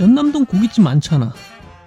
연남동 고깃집 많잖아.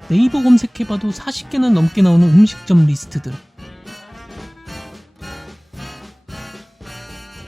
네이버 검색해봐도 40개는 넘게 나오는 음식점 리스트들.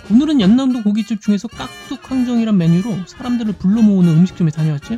오늘은 연남동 고깃집 중에서 깍둑 항정이란 메뉴로 사람들을 불러 모으는 음식점에 다녀왔지.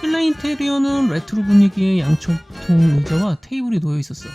실내 인테리어는 레트로 분위기의 양철통 의자와 테이블이 놓여 있었어.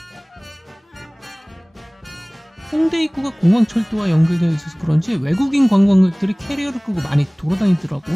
홍대 입구가 공항철도와 연결되어 있어서 그런지 외국인 관광객들이 캐리어를 끄고 많이 돌아다니더라고.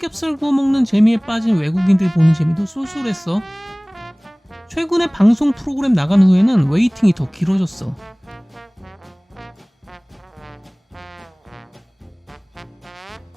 삼겹살 구워 먹는 재미에 빠진 외국인들 보는 재미도 쏠쏠했어. 최근에 방송 프로그램 나간 후에는 웨이팅이 더 길어졌어.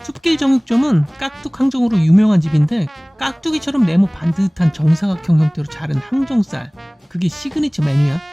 숲길 정육점은 깍둑 항정으로 유명한 집인데 깍두기처럼 네모 반듯한 정사각형 형태로 자른 항정살 그게 시그니처 메뉴야.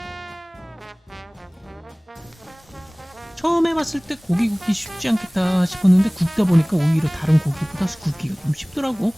처음 해봤을 때 고기 굽기 쉽지 않겠다 싶었는데 굽다 보니까 오히려 다른 고기보다 굽기가 좀 쉽더라고.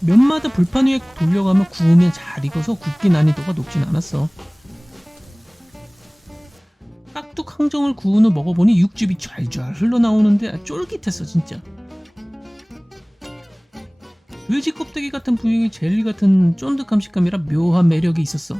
면마다 불판 위에 돌려가며 구우면 잘 익어서 굽기 난이도가 높진 않았어. 깍둑 항정을 구운 후 먹어보니 육즙이 좔좔 흘러나오는데 쫄깃했어 진짜. 돼지 껍데기 같은 부위의 젤리 같은 쫀득함 식감이라 묘한 매력이 있었어.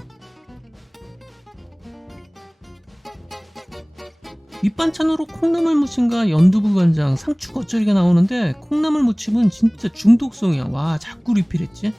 밑반찬으로 콩나물 무침과 연두부 간장, 상추 겉절이가 나오는데 콩나물 무침은 진짜 중독성이야. 와 자꾸 리필했지.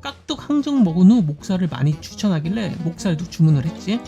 깍둑 항정 먹은 후 목살을 많이 추천하길래 목살도 주문을 했지.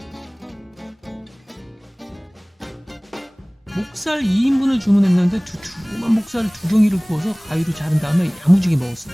목살 2인분을 주문했는데 두툼한 목살을 두 덩이를 구워서 가위로 자른 다음에 야무지게 먹었어.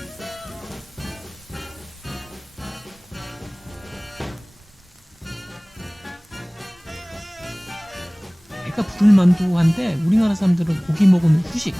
배가 부를 만도 한데 우리나라 사람들은 고기 먹은 후 후식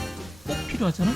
꼭 필요하잖아.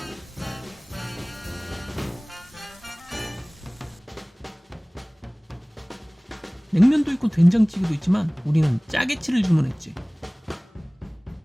냉면도 있고 된장찌개도 있지만 우리는 짜게치를 주문했지.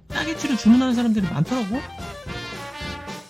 짜게치를 주문하는 사람들이 많더라고.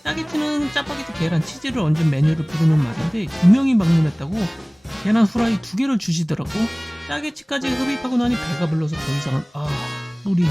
짜게치는 짜파게티 계란 치즈를 얹은 메뉴를 부르는 말인데 두 명이 방문했다고 계란 후라이 두 개를 주시더라고. 짜게치까지 흡입하고 나니 배가 불러서 더 이상은 아 우리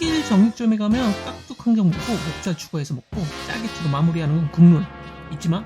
길 정육점에 가면 깍둑 항정 먹고 목살 추가해서 먹고 짜게치로 마무리하는 건 국룰 잊지 마.